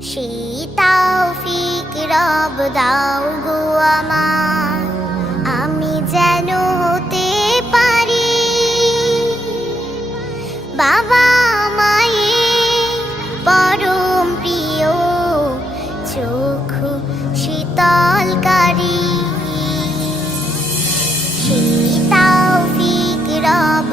সেই তাও ফিক রব দাও গো আমার।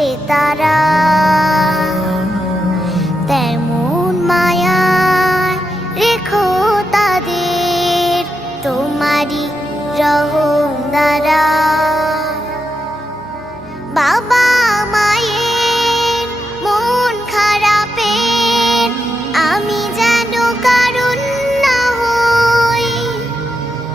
সেতারা।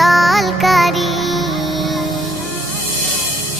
তলকারী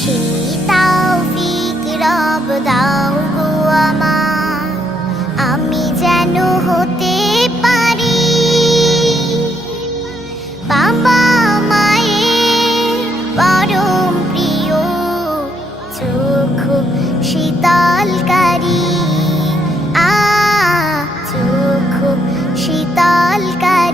সেই তাও ফিক রব দাও।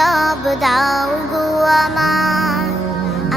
রব দাও গো আমার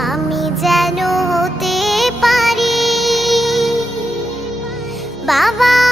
আমি যেন হতে পারি। বাবা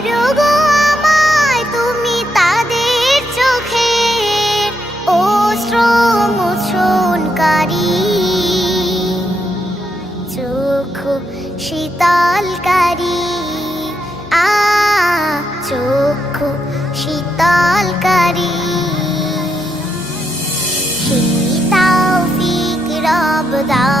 সেই তৌফিক রব দাও।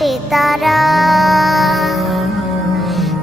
রেখেছে তারা।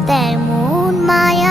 তেমন মায়া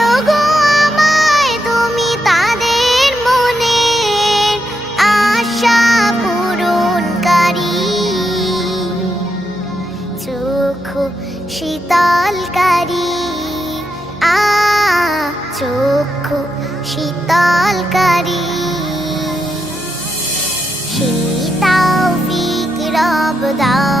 রব দাও